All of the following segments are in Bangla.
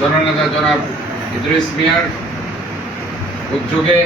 জননেতা জনাব ইদ্রিস মিয়ার উদ্যোগে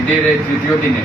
ঈদের এই তৃতীয় দিনে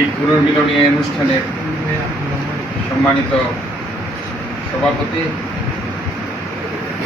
ঈদ পুনর্মিলনী অনুষ্ঠানের সম্মানিত সভাপতি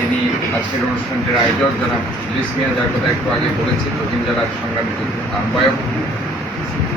ইনি আজকের অনুষ্ঠানটির আয়োজক জনাব ইদ্রিস মিয়া, যার কথা একটু আগে বলেছি, দক্ষিণ জেলার সংগ্রামী আহ্বায়ক।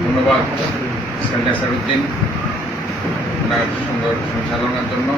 ধন্যবাদ সেন্ডা সারুদ্দিন সঞ্চালনার জন্য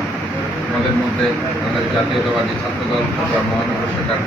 আমাদের মধ্যে আমাদের জাতীয়তাবাদী ছাত্রদল তথা মহানগর শাখার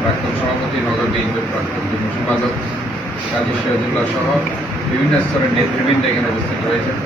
প্রাক্তন সভাপতি, নগর বিএনপির প্রাক্তন যুগ্ম সম্পাদক কাজী সিরাজুল্লাহ সহ বিভিন্ন স্তরের নেতৃবৃন্দ এখানে উপস্থিত রয়েছেন।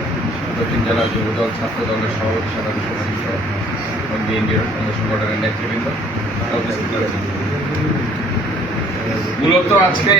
দক্ষিণ জেলার যুবদল ছাত্র দলের সভাপতি, সাধারণ সম্পাদক সহ এবং বিএনপির সংগঠনের নেতৃবৃন্দ রয়েছেন। মূলত আজকে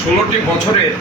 ষোলোটি বছরের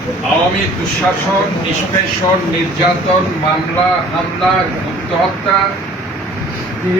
আওয়ামী দুঃশাসন, নিষ্পেষণ, নির্যাতন, মামলা, হামলা গুপ্ত হত্যা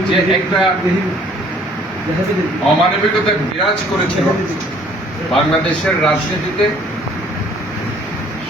যে একটা অমানবিকতা বিরাজ করেছিল বাংলাদেশের রাজনীতিতে,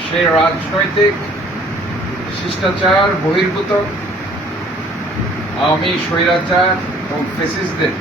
সেই রাজনৈতিক শিষ্টাচার, বহির্ভূত আওয়ামী স্বৈরাচার এবং ফেসিসদের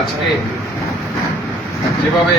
আজকে যেভাবে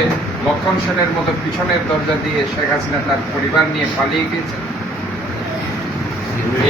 লক্ষণ সেনের মতো পিছনের দরজা দিয়ে শেখ হাসিনা তার পরিবার নিয়ে পালিয়ে গিয়েছেন।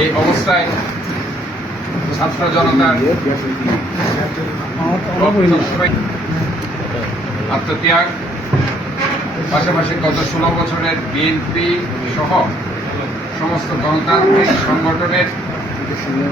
এই অবস্থায় ছাত্র জনতার আত্মত্যাগ, পাশাপাশি গত ষোলো বছরের বিএনপি সহ সমস্ত গণতান্ত্রিক সংগঠনের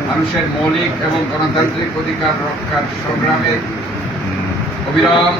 মানুষের মৌলিক এবং গণতান্ত্রিক অধিকার রক্ষার সংগ্রামে অবিরাম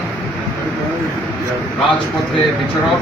রাজপথে বিচরণ।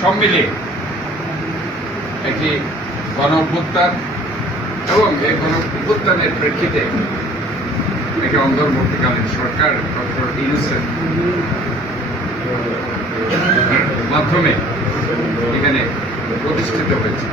সম্মিলে একটি গণ অভ্যুত্থান এবং এই গণ অভ্যুত্থানের প্রেক্ষিতে একটি অন্তর্বর্তীকালীন সরকার, ডক্টর ইউনুসের মাধ্যমে এখানে প্রতিষ্ঠিত হয়েছে।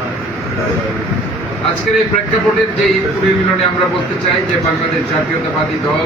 আজকের এই প্রেক্ষাপটের যে এই পরিমিলনে আমরা বলতে চাই যে বাংলাদেশ জাতীয়তাবাদী দল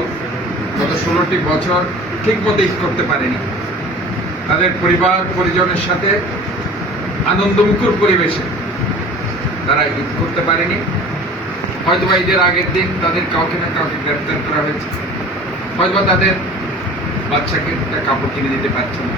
গত ষোলোটি বছর ঠিক মতো ঈদ করতে পারেনি। তাদের পরিবার, পরিজনের সাথে আনন্দমুখর পরিবেশে তারা ঈদ করতে পারেনি। হয়তোবা ঈদের আগের দিন তাদের কাউকে না কাউকে গ্রেপ্তার করা হয়েছে। হয়তোবা তাদের বাচ্চাকে একটা কাপড় কিনে দিতে পারছে না।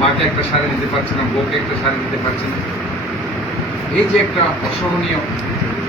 মাকে একটা শাড়ি দিতে পারছে না, বউকে একটা শাড়ি দিতে পারছে না। এই যে একটা অসহনীয়,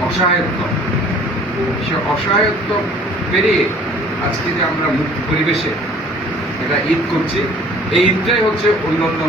অসহায়ত্ব, সে অসহায়ত্ব পেরিয়ে আজকে যে আমরা মুক্ত পরিবেশে এটা ঈদ করছি। এই ঈদটাই হচ্ছে অন্যান্য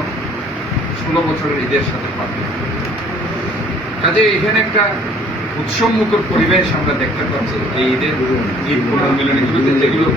ষোলো বছরের ঈদের সাথে পার্থক্য কাজে এখানে একটা উৎসবমুখর পরিবেশ আমরা দেখতে পাচ্ছি। এই ঈদের ঈদ পুনর্মিলনীগুলোতে যেগুলো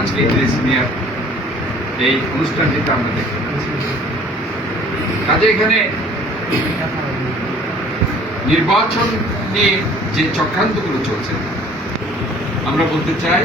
আজকে ইংলিশ নেওয়ার এই অনুষ্ঠানটিতে আমরা দেখতে পাচ্ছি। কাজে এখানে নির্বাচন নিয়ে যে চক্রান্তগুলো চলছে, আমরা বলতে চাই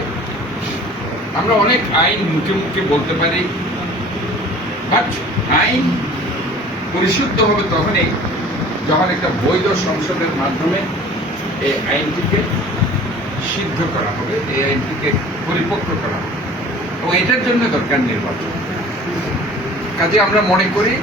আমরা অনেক আইন মুখে মুখে বলতে পারি বাট আইন পরিশুদ্ধ হবে তখনই যখন একটা বৈধ সংসদের মাধ্যমে এই আইনটিকে সিদ্ধ করা হবে, এই আইনটিকে পরিপক্ক করা হবে। এবং এটার জন্য দরকার নির্বাচন। কাজে আমরা মনে করি,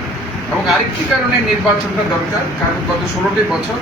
এবং আরেকটি কারণে নির্বাচনটা দরকার, কারণ গত ষোলোটি বছর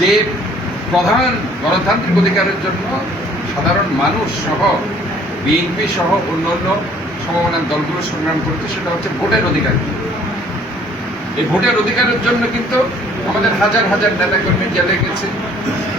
যে প্রধান গণতান্ত্রিক অধিকারের জন্য সাধারণ মানুষ সহ বিএনপি সহ অন্যান্য সমমনার দলগুলো সংগ্রাম করছে, সেটা হচ্ছে ভোটের অধিকার। এই ভোটের অধিকারের জন্য কিন্তু আমাদের হাজার হাজার নেতাকর্মী জেলে গেছে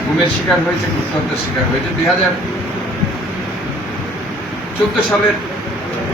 ঘুমের শিকার হয়েছে গুপ্তহত্যার শিকার হয়েছে। দুই হাজার চোদ্দ সালের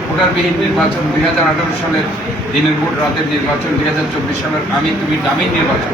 ভোটারবিহীন নির্বাচন, দুই হাজার আঠারো সালের দিনের ভোট, রাতের নির্বাচন, দুই হাজার চব্বিশ সালের আমি তুমি দামি নির্বাচন।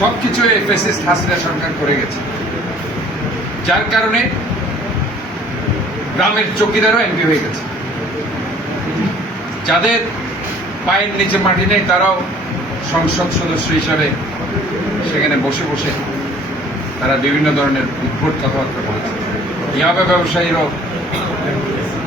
সবকিছু ফেসিস্ট হাসিনা সরকার করে গেছে। যার কারণে গ্রামের চৌকিদারও এমপি হয়ে গেছে। যাদের পায়ের নিচে মাটি নেই, তারাও সংসদ সদস্য হিসাবে সেখানে বসে বসে তারা বিভিন্ন ধরনের উদ্ভট কথাবার্তা বলেছে। ইয়াবা ব্যবসায়ীরাও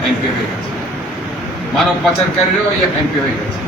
এমপি হয়ে গেছে। মানব পাচারকারীরাও এমপি হয়ে গেছে।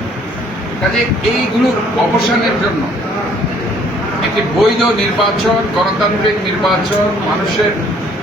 কাজে এইগুলোর অবসানের জন্য একটি বৈধ নির্বাচন, গণতান্ত্রিক নির্বাচন, মানুষের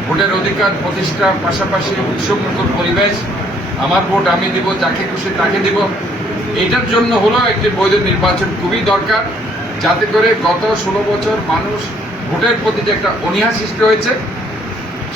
ভোটের অধিকার প্রতিষ্ঠার পাশাপাশি উৎসবমুখর পরিবেশ, আমার ভোট আমি দিব, যাকে খুশি তাকে দিব। এটার জন্য হলো একটি বৈধ নির্বাচন খুবই দরকার, যাতে করে গত ষোলো বছর মানুষ ভোটের প্রতি যে একটা অনীহা সৃষ্টি হয়েছে,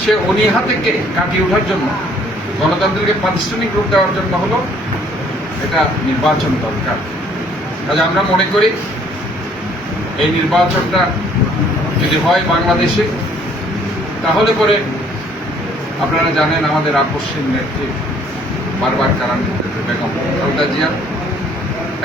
সে অনীহা থেকে কাটিয়ে ওঠার জন্য, গণতন্ত্রকে প্রাতিষ্ঠানিক রূপ দেওয়ার জন্য হলো এটা নির্বাচন দরকার। কাজে আমরা মনে করি, এই নির্বাচনটা যদি হয় বাংলাদেশে তাহলে পরে আপনারা জানেন আমাদের আকস্মিক নেত্রী বারবার কারণ বেগম খালদা জিয়া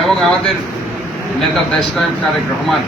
এবং আমাদের নেতা দেশনায়ক তারেক রহমান,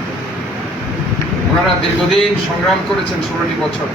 ওনারা দীর্ঘদিন সংগ্রাম করেছেন ষোলোটি বছর।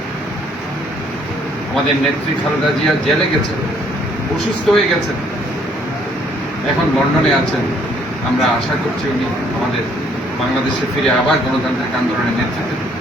আমাদের নেত্রী খালেদা জিয়া জেলে গেছেন, অসুস্থ হয়ে গেছেন। এখন লন্ডনে আছেন। আমরা আশা করছি উনি আমাদের বাংলাদেশে ফিরে আবার গণতান্ত্রিক আন্দোলনের নেতৃত্বে।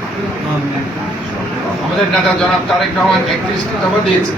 আমাদের নেতা জনাব তারেক রহমান একত্রিশটি দফা দিয়েছে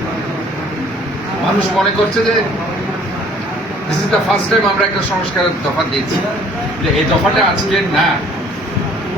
মানুষ মনে করছে যে this is the first time আমরা একটা সংস্কারের দফা দিয়েছি। এই দফাটা আজকে না।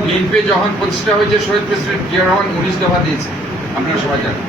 বিএনপি যখন প্রতিষ্ঠা হয়েছে, শহীদ প্রেসিডেন্ট জিয়া রহমান উনিশ দফা দিয়েছে আপনারা সবাই জানেন।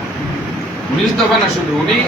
উনিশ দফা না, শুধু উনি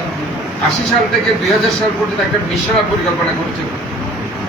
আশি সাল থেকে দুই হাজার সাল পর্যন্ত একটা বিশ্বলাভ পরিকল্পনা করেছিল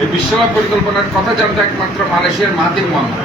এই বিশ্বলাভ পরিকল্পনার কথা জানতো একমাত্র মালয়েশিয়ার মাহাতির মোহাম্মদ।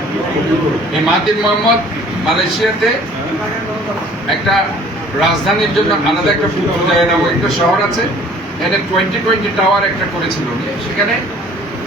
এই মাহাতির মোহাম্মদ মালয়েশিয়াতে একটা রাজধানীর জন্য আলাদা একটা জায়গা নামক একটা শহর আছে। এখানে টোয়েন্টি টোয়েন্টি টাওয়ার একটা করেছিল সেখানে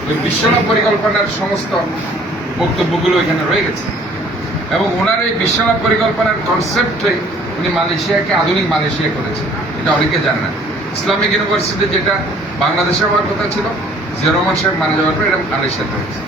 ওই বিশ্বলাভ পরিকল্পনার সমস্ত বক্তব্যগুলো এখানে রয়ে গেছে। এবং ওনার এই বিশ্বলাভ পরিকল্পনার কনসেপ্টে উনি মালয়েশিয়াকে আধুনিক মালয়েশিয়া করেছে এটা অনেকে জানে না। ইসলামিক ইউনিভার্সিটি যেটা বাংলাদেশে হওয়ার কথা ছিল জিয়া রহমান সাহেব মারা যাওয়ার পর এটা মালয়েশিয়াতে হয়েছে।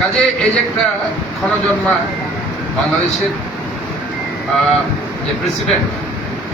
কাজে এই যে একটা ক্ষণজন্মা বাংলাদেশের যে প্রেসিডেন্ট,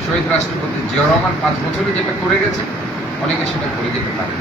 শহীদ রাষ্ট্রপতি জিয়া রহমান পাঁচ বছরে যেটা করে গেছে, অনেকে সেটা করে যেতে পারে।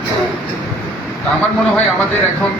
তা আমার মনে হয় আমাদের এখন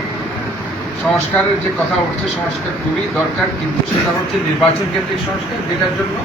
সংস্কারের যে কথা উঠছে, সংস্কার খুবই দরকার, কিন্তু সেটা হচ্ছে নির্বাচন কেন্দ্রিক সংস্কার, যেটার জন্য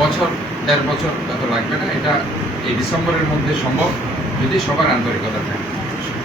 বছর দেড় বছর তত লাগবে না। এটা এই ডিসেম্বরের মধ্যে সম্ভব, যদি সবার আন্তরিকতা থাকে।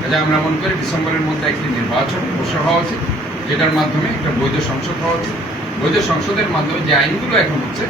কাজে আমরা মনে করি ডিসেম্বরের মধ্যে একটি নির্বাচন বসে হওয়া উচিত, যেটার মাধ্যমে একটা বৈধ সংসদ হওয়া উচিত। বৈধ সংসদের মাধ্যমে যে আইনগুলো এখন হচ্ছে,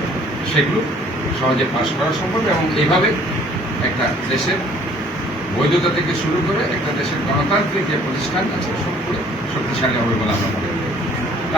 সেগুলো সহজে পাশ করা সম্ভব এবং এইভাবে একটা দেশের বৈধতা থেকে শুরু করে একটা দেশের গণতান্ত্রিক যে প্রতিষ্ঠান আছে, সবগুলো শক্তিশালী হবে বলে আমরা মনে করি।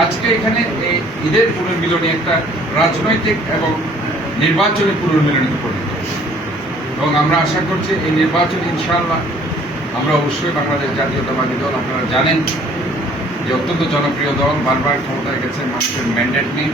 আজকে এখানে এই ঈদের পুনর্মিলনী একটা রাজনৈতিক এবং নির্বাচনী পুনর্মিলনীতে পরিণত। এবং আমরা আশা করছি এই নির্বাচন ইনশাআল্লাহ আমরা অবশ্যই বাংলাদেশ জাতীয়তাবাদী দল, আপনারা জানেন যে অত্যন্ত জনপ্রিয় দল, বারবার ক্ষমতায় গেছে, মানুষের ম্যান্ডেট নেই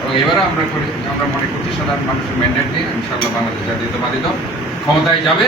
এবং এবারে আমরা করি, আমরা মনে করছি সাধারণ মানুষের ম্যান্ডেট নেই ইনশাআল্লাহ বাংলাদেশ জাতীয়তাবাদী দল ক্ষমতায় যাবে।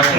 এবং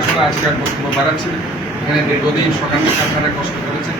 আসলে আজকে বক্তব্য বাড়াচ্ছি এখানে দীর্ঘদিন সকাল থেকে কষ্ট করেছেন।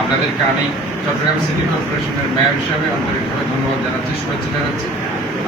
আপনাদেরকে আমি চট্টগ্রাম সিটি কর্পোরেশনের মেয়র হিসাবে আন্তরিকভাবে ধন্যবাদ জানাচ্ছি, শুভেচ্ছা জানাচ্ছি।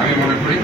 আমি মনে করি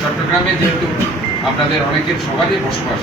চট্টগ্রামে যেহেতু আপনাদের অনেকের সবারই বসবাস,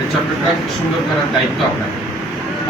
এই চট্টগ্রামকে সুন্দর করার দায়িত্ব আপনার।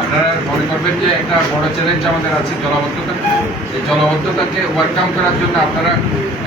আপনারা মনে করবেন যে একটা বড় চ্যালেঞ্জ আমাদের আছে জলাবদ্ধতা। এই জলাবদ্ধতাকে ওভারকাম করার জন্য আপনারা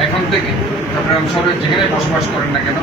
এখন থেকে চট্টগ্রাম শহরে যেখানে বসবাস করেন না কেন,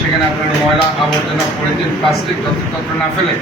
সেখানে আপনারা ময়লা আবর্জনা, পলিথিন, প্লাস্টিক যত্রতত্র না ফেলে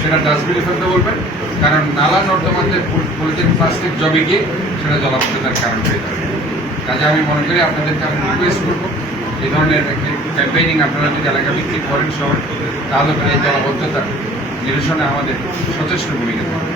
সেটা ডাস্টবিনে ফেলতে বলবেন। কারণ নালা নর্দমাতে পলিথিন প্লাস্টিক জমে গিয়ে সেটা জলাবদ্ধতার কারণ হয়ে যাবে কাজে আমি মনে করি আপনাদেরকে আমি রিকোয়েস্ট করব, এই ধরনের একটি ক্যাম্পেইনিং আপনারা যদি এলাকা ভিত্তিক করেন শহরে, তাহলে এই জলাবদ্ধতা নিরসনে আমাদের সচেষ্ট ভূমিকা থাকবে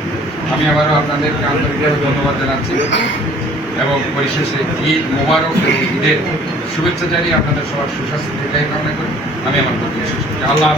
আমি আবারও আপনাদেরকে আন্তরিকভাবে ধন্যবাদ জানাচ্ছি এবং পরিশেষে ঈদ মোবারক এবং ঈদের শুভেচ্ছা জানিয়ে আপনাদের সবার সুস্বাস্থ্য কামনা করি। আমি আমার বক্তব্য শেষ করছি আল্লাহ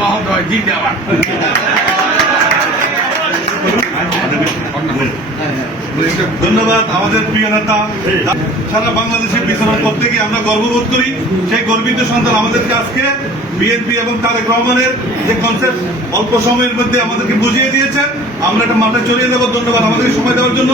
মহোদয় জিন্দাবাদ। ধন্যবাদ আমাদের প্রিয় নেতা। সারা বাংলাদেশের বিচরণ করতে গিয়ে আমরা গর্ববোধ করি। সেই গর্বিত সন্তান আমাদেরকে আজকে বিএনপি এবং তারেক রহমানের যে কনসেপ্ট অল্প সময়ের মধ্যে আমাদেরকে বুঝিয়ে দিয়েছেন। আমরা একটা মাথায় চলিয়ে দেবো। ধন্যবাদ আমাদেরকে সময় দেওয়ার জন্য।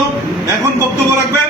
এখন বক্তব্য রাখবেন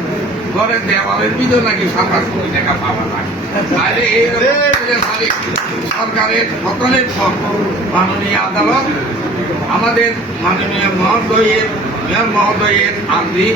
ঘরের দেওয়ালের ভিতরে নাকি সাতাশ কোটি টাকা পাওয়া যায়? তাহলে এই সরকারের পতনের পর মাননীয় আদালত, আমাদের মাননীয় মহোদয়ের, মেয়র মহোদয়ের আর্জি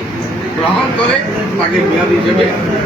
গ্রহণ করে তাকে মেয়র হিসেবে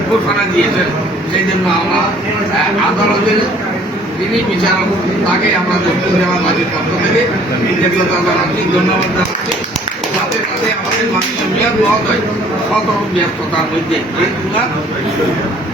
ঘোষণা দিয়েছেন। সেই জন্য আমরা আদালতের যিনি বিচারক, তাকে আমরা দক্ষিণ জেলাবাসীর পক্ষ থেকে ধন্যবাদ জানাচ্ছি। সাথে সাথে আমাদের মাননীয় মেয়র মহোদয় শত ব্যস্ততার মধ্যে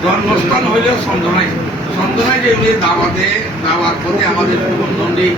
জন্মস্থান হইলেও সন্ধ্যনায় সন্ধ্যনায় যে দাওয়াতে দাওয়ার পথে আমাদের সুবন্ধী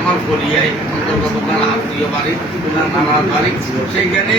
আমার পরিয়ায় অন্তর্গত তার আত্মীয় বাড়ি ওনার নানার বাড়ি সেইখানে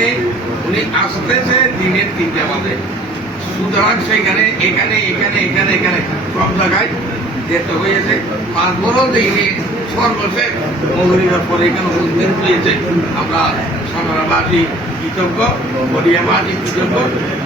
উনি আসতেছে দিনের তিনটে বাজে সুতরাং সেইখানে এখানে এখানে এখানে এখানে সব জায়গায় যেতে হয়েছে তারপরেও দেখিনি সর্বশেষ মগরিবার পরে এখানে উপস্থিত হয়েছে? আমরা সামরাবাসী কৃতজ্ঞ বড়িয়াবাসী কৃতজ্ঞ।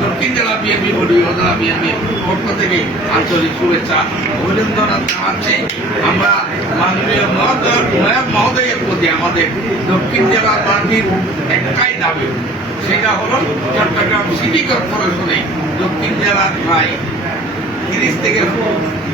দক্ষিণ জেলা বিএনপি, বড়িয়া জেলা বিএনপি পক্ষ থেকে আন্তরিক শুভেচ্ছা অভিনন্দন জানাচ্ছি। আমরা মাননীয় মহোদয় মেয়র মহোদয়ের প্রতি আমাদের দক্ষিণ জেলা পার্টির একটাই দাবি। সেটা হলো চট্টগ্রাম সিটি কর্পোরেশনে দক্ষিণ জেলার প্রায় তিরিশ থেকে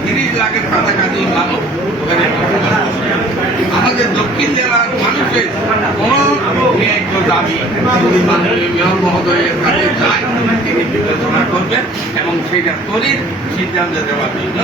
তিরিশ লাখের কাছাকাছি মানুষ ওখানে আমাদের দক্ষিণ জেলার মানুষের কোন ন্যায্য দাবি মেয়র মহোদয়ের কাছে যায় তিনি বিবেচনা করবেন এবং সেটা তরির সিদ্ধান্ত দেওয়ার জন্য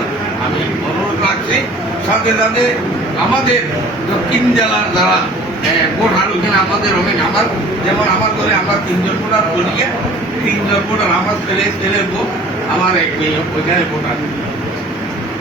আমি অনুরোধ রাখছি। সাথে সাথে আমাদের দক্ষিণ জেলার যারা ভোটার ওখানে আমাদের অনেক আমার যেমন আমার ঘরে আমার তিনজন ভোটার, বলিয়ে তিনজন ভোটার আমার ছেলে ছেলে বউ আমার এক মেয়ে ওইখানে ভোটার।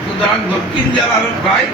সুতরাং দক্ষিণ জেলার প্রায়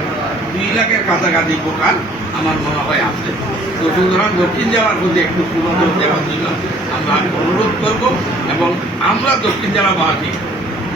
দুই লাখের কাছাকাছি ভোটার আমার মনে হয় আছে। তো সুতরাং দক্ষিণ জেলার প্রতি একটু সুনজর দেওয়ার জন্য আমরা অনুরোধ করব এবং আমরা দক্ষিণ জেলাবাসী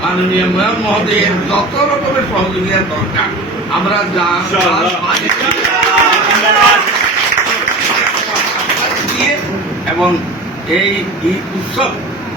মাননীয় মেয়র মহোদয়ের যত রকমের সহযোগিতার দরকার আমরা যা এবং এই উৎসব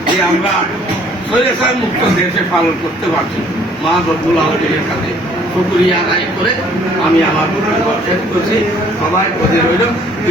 যে আমরা স্বৈরাচার মুক্ত দেশে পালন করতে পারছি। মা রব্বুল আলমীর কাছে শুকুরিয়া আদায় করে আমি আমার শেষ করছি। সবাই প্রতি রইল।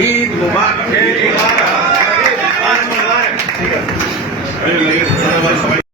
ঈদ মুবারক। ঠিক সবাই।